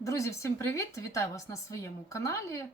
Друзі, всім привіт! Вітаю вас на своєму каналі.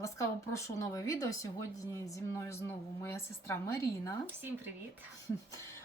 Ласкаво прошу нове відео. Сьогодні зі мною знову моя сестра Маріна. Всім привіт!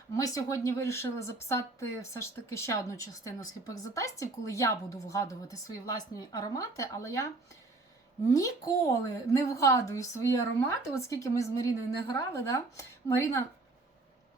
Ми сьогодні вирішили записати все ж таки ще одну частину з хіпекзотестів, коли я буду вгадувати свої власні аромати, але я ніколи не вгадую свої аромати, от скільки ми з Маріною не грали. Да? Маріна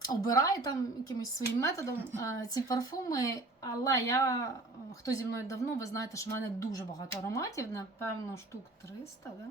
обирає там якимось своїм методом е, ці парфуми, але я, хто зі мною давно, ви знаєте, що в мене дуже багато ароматів, напевно, штук 300, да?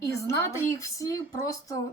І знати їх всі просто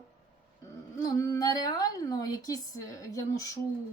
ну, нереально. Якісь е, я ношу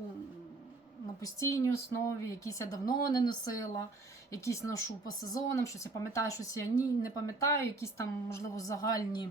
на постійній основі, якісь я давно не носила, якісь ношу по сезонам, щось я пам'ятаю, щось я ні, не пам'ятаю, якісь там, можливо, загальні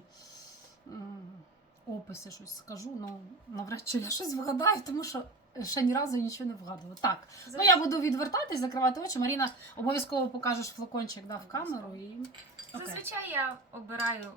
описи щось скажу, але навряд чи я щось вгадаю, тому що ще ні разу нічого не вгадувала. Так, ну я буду відвертатись, закривати очі. Маріна, обов'язково покажеш флакончик да, в камеру і. Окей. Зазвичай я обираю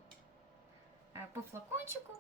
е, по флакончику,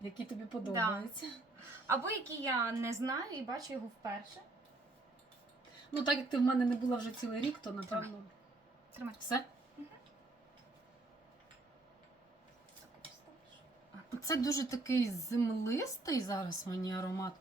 Які тобі подобаються. або які я не знаю і бачу його вперше. Ну, так як ти в мене не була вже цілий рік, то напевно Тримай. все. Це дуже такий землистий зараз мені аромат.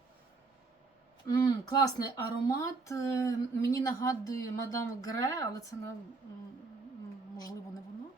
м класний аромат. Е, Мені нагадує мадам Гре, але це не, м, м, можливо не воно.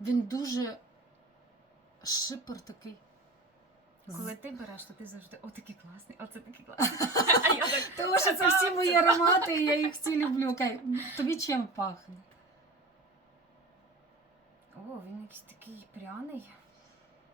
Він дуже шипер такий. Коли ти береш, то ти завжди о, такий класний, оце такий класний. Тому що це всі мої аромати, і я їх всі люблю. Окей, тобі чим пахне? О, він якийсь такий пряний.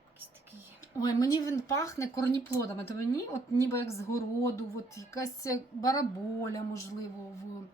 Якийсь такий. Ой, мені він пахне корніплодами. То мені, от ніби як з городу, от якась бараболя, можливо, в,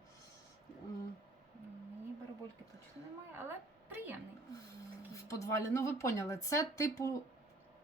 Мені барабольки точно немає, але приємний. в подвалі. Ну, ви поняли, це типу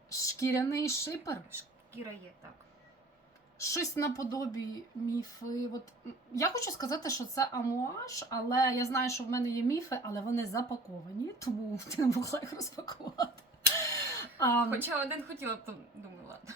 шкіряний шипер. Шкіра є, так. Щось наподобі міфи. От, я хочу сказати, що це амуаж, але я знаю, що в мене є міфи, але вони запаковані, тому ти не могла їх розпакувати. А, Хоча один хотіла, то думаю, ладно.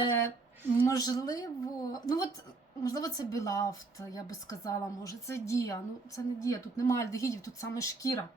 Е, можливо, ну от можливо, це Білафт, я би сказала, може, це Дія. Ну, це не Дія, тут немає альдегідів, тут саме шкіра.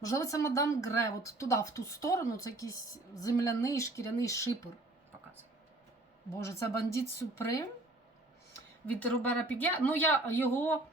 Можливо, це мадам Гре, от туди, в ту сторону, це якийсь земляний шкіряний шипер. Боже, це бандит Суприм від Робера Піге. Ну, я його.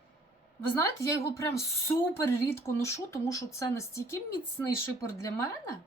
Ви знаєте, я його прям супер рідко ношу, тому що це настільки міцний шипер для мене.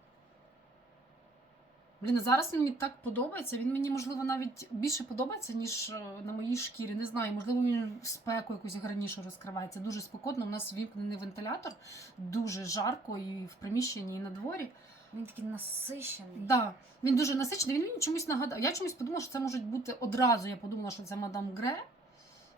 Блін, зараз він мені так подобається. Він мені, можливо, навіть більше подобається, ніж е, на моїй шкірі. Не знаю, можливо, він в спеку якусь гарніше розкривається. Дуже спекотно. У нас вімкнений вентилятор, дуже жарко і в приміщенні, і на дворі. Він такий насищений. Да, він дуже насичений. Він мені чомусь нагадав. Я чомусь подумала, що це можуть бути одразу. Я подумала, що це мадам Гре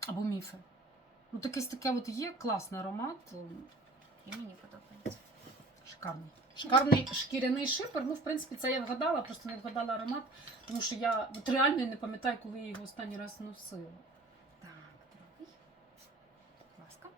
або міфи. Ну, такесь таке от є класний аромат. І мені подобається. Шикарний. Шикарний шкіряний шипер. Ну, в принципі, це я вгадала, просто не вгадала аромат, тому що я от реально не пам'ятаю, коли я його останній раз носила. Так, другий. Будь ласка.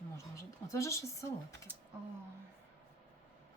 Можна вже. Оце вже щось солодке. О,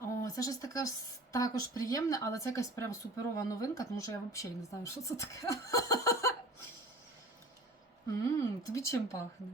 О, це щось таке також приємне, але це якась прям суперова новинка, тому що я взагалі не знаю, що це таке. Мм, тобі чим пахне?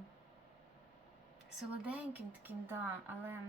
солоденьким таким, да, але.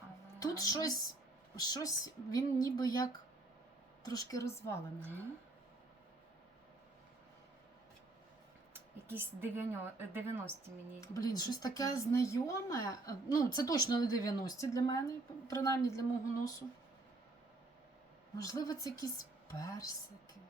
але... Тут щось, щось, він ніби як трошки розвалений, Якісь 90 мені. Блін, щось таке знайоме. Ну, це точно не 90 для мене, принаймні для мого носу. Можливо, це якісь персики.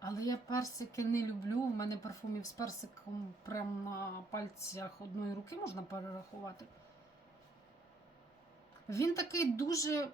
Але я персики не люблю. У мене парфумів з персиком прямо на пальцях одної руки можна перерахувати. Він такий дуже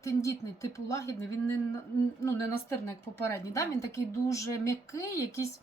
тендітний, типу лагідний, він не, ну, не настирний, як попередній. Да? Він такий дуже м'який, якийсь.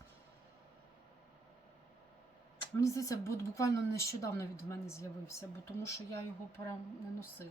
Мені здається, бу- буквально нещодавно від мене з'явився, бо тому що я його прям не носила.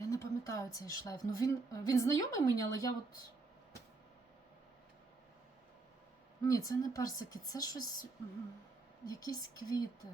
Я не пам'ятаю цей шлейф. Ну він, він знайомий мені, але я от. Ні, це не персики, це щось. якісь квіти.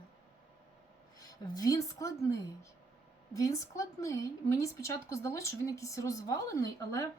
Він складний. Він складний. Мені спочатку здалося, що він якийсь розвалений, але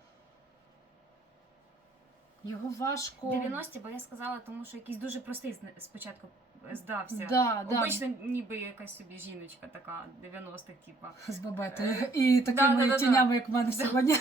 Його важко. 90-ті, бо я сказала, тому що якийсь дуже простий спочатку здався. Да, да, Обично ніби якась собі жіночка така 90-х, типа. з бабетою. І такими да-да-да. тінями, як в мене Да. сьогодні.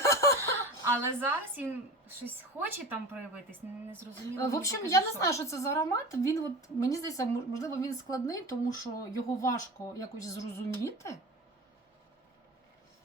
Але зараз він щось хоче там проявитись, не зрозуміло. В общем, я не знаю, що це за аромат. Він от мені здається, можливо, він складний, тому що його важко якось зрозуміти.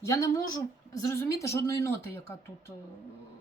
Я не можу зрозуміти жодної ноти, яка тут, е,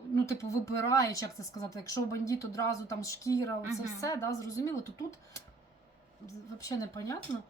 ну, типу, випирає, як це сказати. Якщо бандит одразу там шкіра, оце Мгм. все, да, зрозуміло, то тут взагалі непонятно.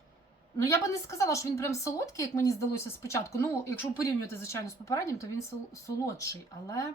Ну, я би не сказала, що він прям солодкий, як мені здалося спочатку. Ну, якщо порівнювати, звичайно, з попереднім, то він сол- солодший, але.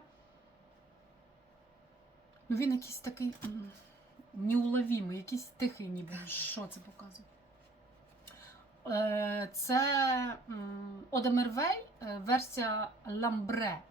Ну, він якийсь такий м, неуловімий, якийсь тихий, ніби. Що це показує? Е, Це Одемервей, е, версія Ламбре.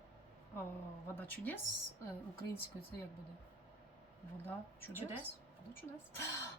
Вода чудес. Е, Українською це як буде? Вода чудес. Чудес? Вода чудес.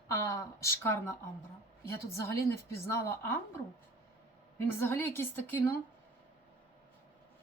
А шикарна амбра. Я тут взагалі не впізнала амбру. Він взагалі якийсь такий, ну.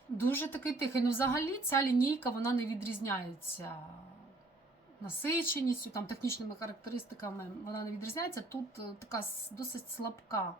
Дуже такий тихий. Ну, взагалі, ця лінійка вона не відрізняється насиченістю, там, технічними характеристиками вона не відрізняється. Тут е, така досить слабка.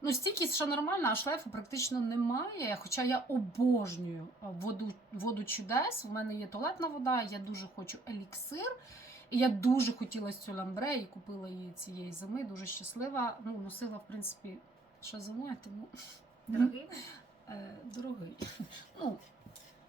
Ну, стійкість ще нормальна, а шлейфу практично немає. Хоча я обожнюю е, воду, воду чудес. У мене є туалетна вода, я дуже хочу еліксир. І я дуже хотіла цю ламбре і купила її цієї зими. Дуже щаслива. Ну, носила, в принципі, ще зимою, тому Дорогий? е, дорогий. Ну,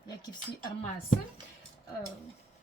як і всі Ермеси.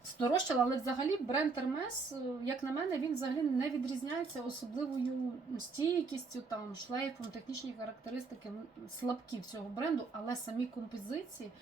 Здорожчала, але взагалі бренд Ермес, е, як на мене, він взагалі не відрізняється особливою стійкістю, там, шлейфом, технічні характеристики слабкі в цього бренду, але самі композиції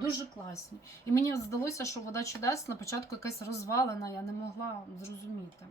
дуже класні. І мені здалося, що вода чудес на початку якась розвалена, я не могла зрозуміти.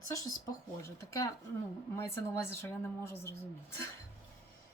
Це щось похоже. Таке, ну, мається на увазі, що я не можу зрозуміти.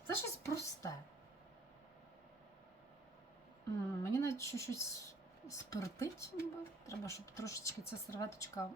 Це щось просте. М, Мені навіть щось- щось спиртить, ніби. Треба, щоб трошечки ця серветочка.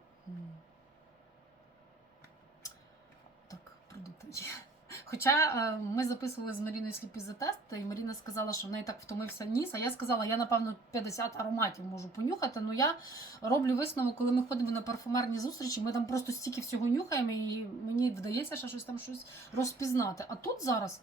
Так, продути. Хоча е, ми записували з Маріною сліпізотест, і Маріна сказала, що в неї так втомився ніс. А я сказала, я напевно 50 ароматів можу понюхати. Ну я роблю висновок, коли ми ходимо на парфумерні зустрічі, ми там просто стільки всього нюхаємо, і мені вдається ще щось там щось розпізнати. А тут зараз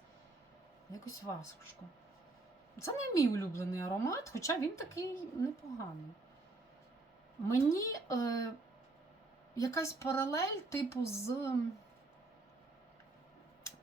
якось важко. Це не мій улюблений аромат, хоча він такий непоганий. Мені е, якась паралель, типу, з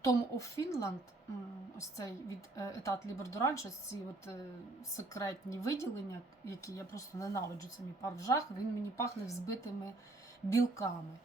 Tom of Finland, ось цей від е, етат Лібердоранж, ось ці от е, секретні виділення, які я просто ненавиджу, це мій пар в жах, він мені пахне взбитими білками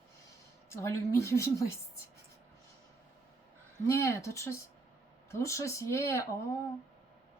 в алюмінієвій мисці. Ні, тут щось. Тут щось є. О,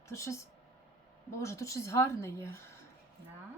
тут щось. Боже, тут щось гарне є. Да?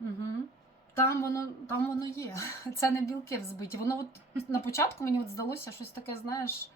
Угу. Там воно, там воно є. Це не білки взбиті. Воно от на початку мені от здалося щось таке, знаєш,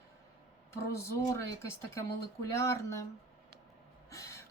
прозоре, якесь таке молекулярне.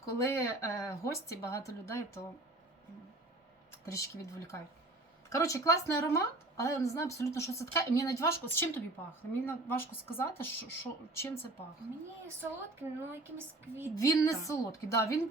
Коли е, гості, багато людей, то трішки відволікають. Коротше, класний аромат, але я не знаю абсолютно, що це таке. І мені навіть важко, з чим тобі пахне? Мені навіть важко сказати, що, що, чим це пахне. Мені солодким, ну якимось квіт. Він не солодкий, да, він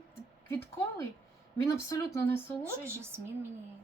квітковий, він абсолютно не солодкий. Щось жасмін мені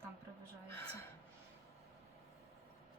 там приважається.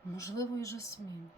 Можливо, і жасмін.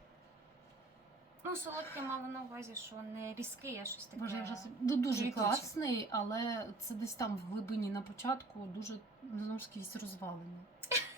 Ну, солодке мала на увазі, що не різкий, а щось таке. Боже, я вже ну, дуже квітуче. класний, але це десь там в глибині на початку дуже знову ж якісь розвалені.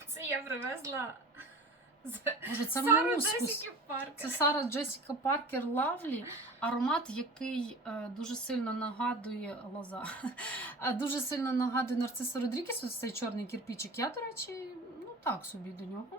Це я привезла з Боже, це Сару мускус. Джесіки Паркер. Це Сара Джесіка Паркер Лавлі. Аромат, який е, дуже сильно нагадує лоза. дуже сильно нагадує Нарциса Родрігес, ось цей чорний кірпічик. Я, до речі, ну так собі до нього.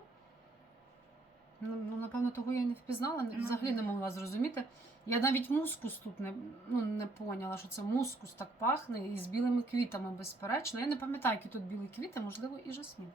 Ну, ну, напевно, того я не впізнала, взагалі не могла зрозуміти. Я навіть мускус тут не, ну, не поняла, що це мускус так пахне і з білими квітами, безперечно. Я не пам'ятаю, які тут білі квіти, можливо, і жасмін.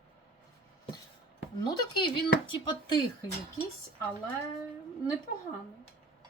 Ну, такий він, типа, тихий якийсь, але непоганий.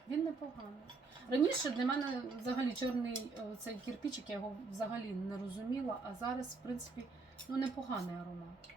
Він непоганий. Раніше для мене взагалі чорний е, цей кірпічик, я його взагалі не розуміла, а зараз, в принципі, ну, непоганий аромат.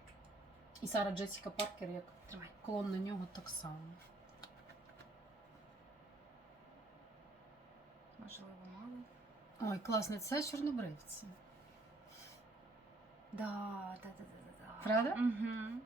І Сара Джесіка Паркер, як клон на нього так само. Можливо, мало. Ой, класно, це чорнобривці. Да, да, да, да, да. Правда? Угу.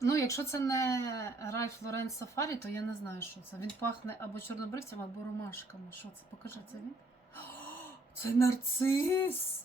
Ну, якщо це не Ральф Лорен Сафарі, то я не знаю, що це. Він пахне або чорнобривцем, або ромашками. Що це? Покажи, це він? О, Це нарцис!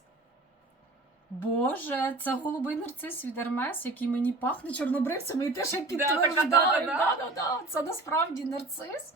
Боже, це голубий нарцис від Ермес, який мені пахне чорнобривцями і теж я підтверджую. така, да, да, да, да. Це насправді нарцис.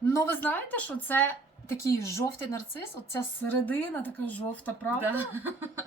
Ну, ви знаєте, що це такий жовтий нарцис, оця середина така жовта, правда? Да.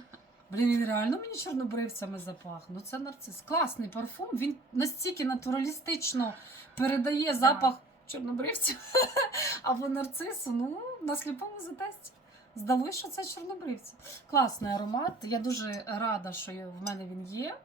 Блін, він реально мені чорнобривцями запах. Ну це нарцис. Класний парфум. Він настільки натуралістично передає запах чорнобривців або нарцису. Ну, на сліпому затесті. Здалося, що це чорнобривці. Класний аромат. Я дуже рада, що в мене він є.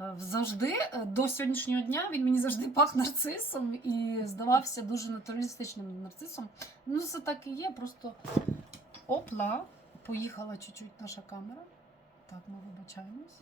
Е, Завжди е, до сьогоднішнього дня він мені завжди пах нарцисом і здавався дуже натуралістичним нарцисом. Ну, це так і є. Просто опла, поїхала чуть-чуть наша камера. Так, ми вибачаємось.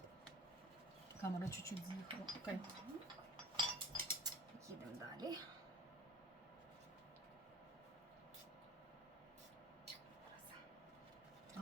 Камера чуть-чуть з'їхала. Окей. Їдемо далі.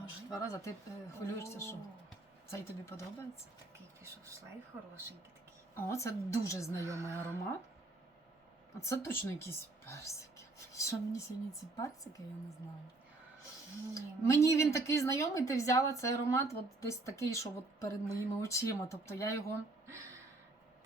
Аж два рази ти е, хвилюєшся, що О, це тобі подобається. Такий пішов шлейф хорошенький такий. О, це дуже знайомий аромат. А це точно якісь персики. Що мені сьогодні ці персики, я не знаю. Ні, Мені він такий знайомий, ти взяла цей аромат, от десь такий, що от перед моїми очима. Тобто я його.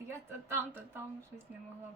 Я то там, то там щось не могла.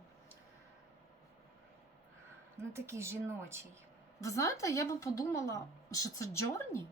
Ну такий жіночий. Ви знаєте, я би подумала, що це Джорні,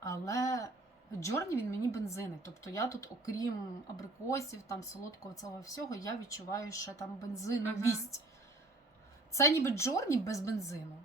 але Джорні він мені бензинить. Тобто я тут, окрім абрикосів, там солодкого цього всього, я відчуваю ще там бензиновість. Це ніби Джорні без бензину.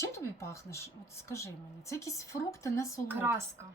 Чим тобі пахнеш? От скажи мені, це якісь фрукти не солодкі. Краска.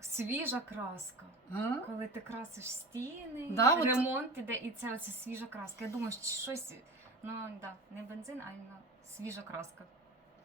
Свіжа краска. А? Коли ти красиш стіни, Да, от- ремонт іде, і це оце свіжа краска. Я думаю, що щось, ну да, не бензин, а іменно свіжа краска.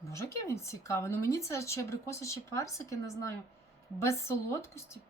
Боже, який він цікавий. Ну мені це чи абрикоси, чи персики, не знаю. Без солодкості.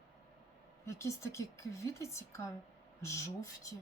Якісь такі квіти цікаві. Жовті.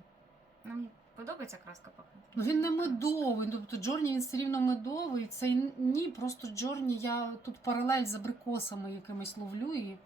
Мені подобається краска пахнути. Ну він не медовий. Тобто Джорні він все рівно медовий. Це ні, просто Джорні, я тут паралель з абрикосами якимись ловлю і.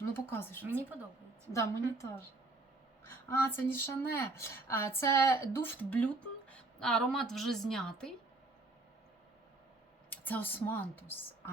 Ну, показуй, що Мені подобається. Да, мені теж. А, це не Шане. Це дуфт блютен. Аромат вже знятий. Це османтус. А,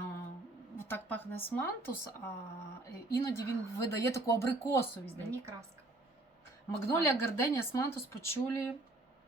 отак пахне османтус, а іноді він видає таку абрикосовість. Мені краска. Магнолія, Гарденія, Османтус, Почулі.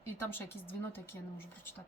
І там ще якісь дві ноти, які я не можу прочитати.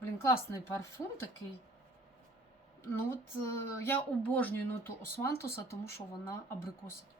Блін, класний парфум такий. Ну от я обожнюю ноту Османтуса, тому що вона абрикосить.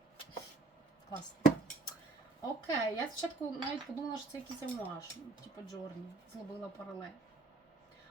Клас. Окей, я спочатку навіть подумала, що це якийсь амуаж, типу Джорні. Зловила паралель.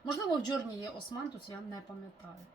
Можливо, в Джорні є Османтус, я не пам'ятаю.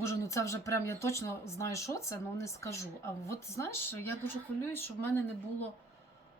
Боже, ну це вже прям я точно знаю, що це, але не скажу. А от знаєш, я дуже хвилююсь, щоб в мене не було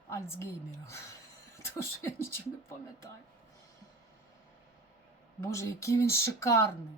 Альцгеймера. Тому що я нічого не пам'ятаю. Боже, який він шикарний.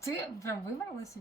Ти прям вибралася?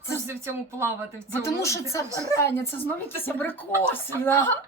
Хочеться в цьому плавати. В цьому. тому що це варення, це знову якісь абрикоси, да?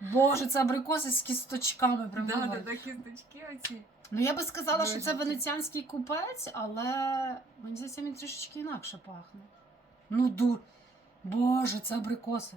Боже, це абрикоси з кісточками. Прям Да, да, вибрали. да, кісточки оці. Ну я би сказала, що це Дуже. венеціанський купець, але мені здається, він трішечки інакше пахне. Ну, ду. Боже, це абрикоси.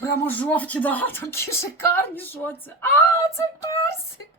Прямо жовті, да, такі шикарні, що це. А, це персик!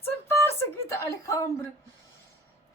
Це персик від Альхамбри.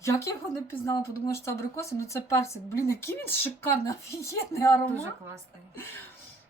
Як я його не пізнала, подумала, що це абрикоси, ну це персик. Блін, який він шикарний, офігенний аромат. Дуже класний.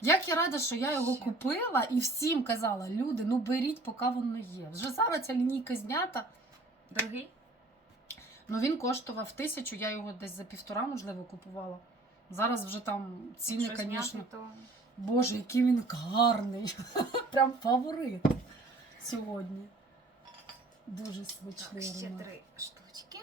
Як я рада, що я його купила і всім казала, люди, ну беріть, поки воно є. Вже зараз ця лінійка знята. Дорогий? Ну він коштував тисячу, я його десь за півтора, можливо, купувала. Зараз вже там ціни, звісно. то Боже, який він гарний. Прям фаворит сьогодні. Дуже так, смачний ще три штучки.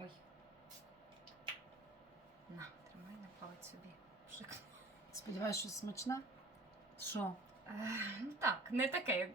Ой. На, тримай на палець собі. Шик. Сподіваюсь, що смачне. Що? Е, ну так, не таке, як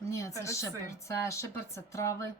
Ні, це Перед шипер. Це шипер, це трави.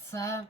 Це.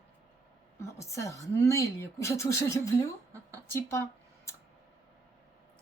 ну, Оце гниль, яку я дуже люблю. Типа.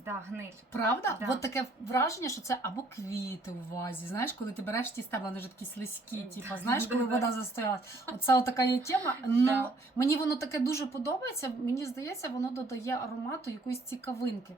Да, гниль. Правда? Да. От таке враження, що це або квіти у вазі. Знаєш, коли ти береш ті стебла, вони ж такі слизькі, типу, знаєш, коли вода застояла. Оце от така є тема. Ну Да. мені воно таке дуже подобається. Мені здається, воно додає аромату якоїсь цікавинки.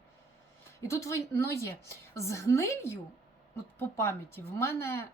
І тут воно є. З гнилью, от по пам'яті, в мене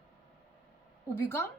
Убіган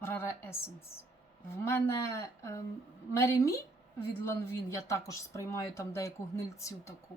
Rare Essence. В мене ем, Mary від Lanvin, я також сприймаю там деяку гнильцю таку.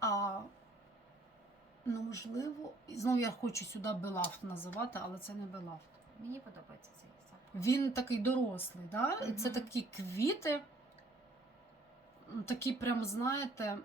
А, ну, можливо, і знову я хочу сюди Белафт називати, але це не Белафт. Мені подобається цей запах. Він такий дорослий, да? Мгм. це такі квіти, такі, прям, знаєте,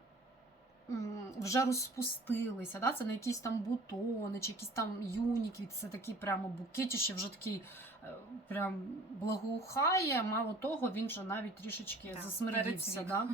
вже розпустилися. Да? Це не якісь там бутони чи якісь там юні квіти, це такі прямо букетіші, вже такий е, прям благоухає. Мало того, він вже навіть трішечки Так, засмердився. Да?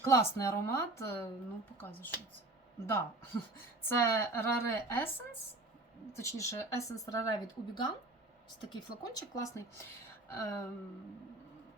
Класний аромат. е, Ну, показуй, що це. Да. Це Rare Essence, точніше, Essence Rare від Ubigan. Такий флакончик класний.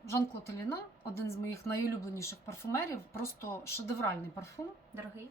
Ем, Жан-Клод Еліна, один з моїх найулюбленіших парфумерів, просто шедевральний парфум, Дорогий.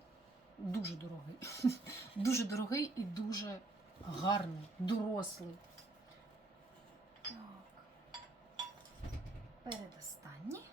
дуже дорогий. Дуже дорогий і дуже гарний, дорослий. Так. Передостанній.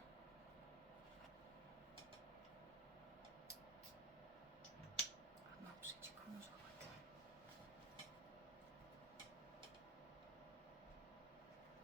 Одна пшичка може бути.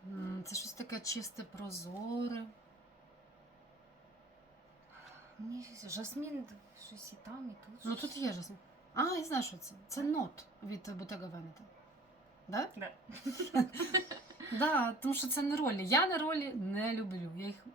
М, Це щось таке чисте, прозоре. Щось- жасмін щось і там, і тут. Ну тут є жасмин. А, я знаю, що це. Це нот від Bottega Veneta. Да? Да. Да, тому що це не ролі. Я не ролі не люблю. Я їх.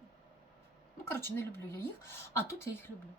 Ну, коротше, не люблю я їх, а тут я їх люблю.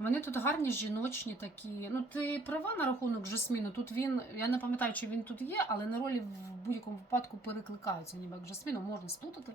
Вони тут гарні, жіночні такі. Ну, ти права на рахунок жасміну. Тут він, я не пам'ятаю, чи він тут є, але на ролі в будь-якому випадку перекликаються, ніби як жасміном, можна сплутати.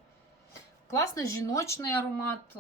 Класний жіночний аромат.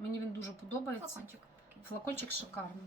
Мені він дуже подобається. Флакончик. Флакончик шикарний.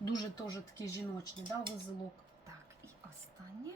Дуже теж такий жіночний, да, вузелок. Так, і останнє.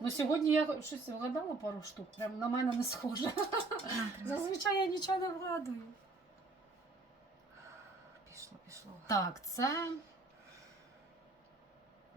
Ну, сьогодні я щось вгадала пару штук, прям на мене не схоже. Зазвичай я нічого не вгадую. Пішло, пішло. Так, це.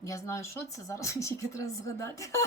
Я знаю, що це. Зараз тільки треба згадати.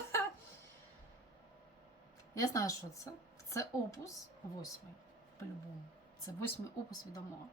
Я знаю, що це. Це опус восьмий, по-любому. Це восьмий опус від Амуар.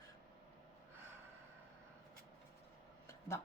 Да.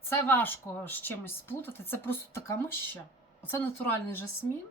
Це важко з чимось сплутати. Це просто така моща. Оце натуральний жасмін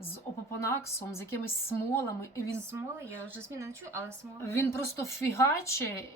з опопонаксом, з якимись смолами. І він Він смоли, я жасміна не чую, але смоли. він просто фігаче,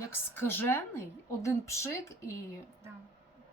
як скажений, один пшик і Да.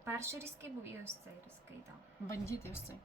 Перший різкий був і ось цей різкий, так. бандит і ось цей.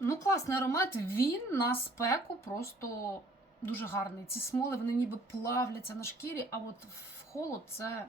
Ну, класний аромат. Він на спеку просто дуже гарний. Ці смоли вони ніби плавляться на шкірі, а от в холод це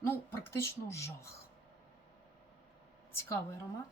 ну, практично жах. Цікавий аромат.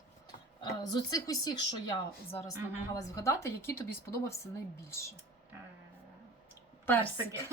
Е, З оцих усіх, що я зараз намагалась вгадати, який тобі сподобався найбільше? Е, Персик.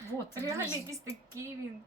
Персики. От, Реально якийсь такий він.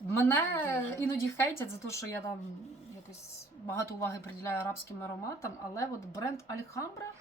Мене іноді хейтять за те, що я там якось багато уваги приділяю арабським ароматам, але от бренд Alhambra,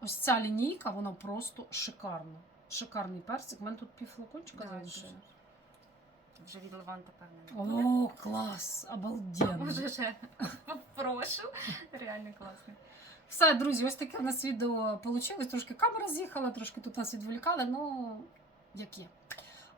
ось ця лінійка, вона просто шикарна. Шикарний персик. У мене тут пів флакончика дуже. Вже від Леванта, певне. О, клас! Обалденно. Може ще попрошу. Реально класний. Все, друзі, ось таке в нас відео вийшло. Трошки камера з'їхала, трошки тут нас відволікали, ну як є.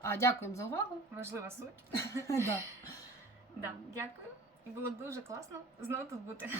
А, дякуємо за увагу. Важлива суть. Да. Да, дякую. Було дуже класно знову тут бути.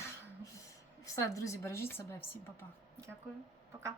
Все, друзі, бережіть себе, всім па-па. Дякую. Пока.